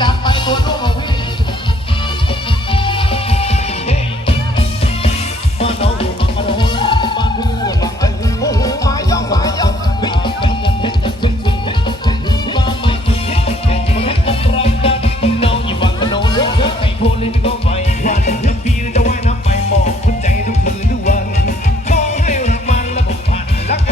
stop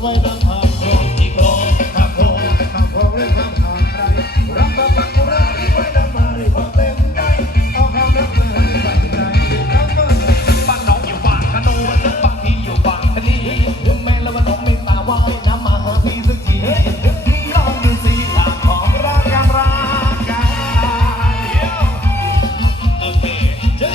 Why not?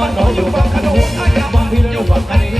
บ้านเราอยู่บ้านขนมบ้านพี่เราอยู่บ้านนี้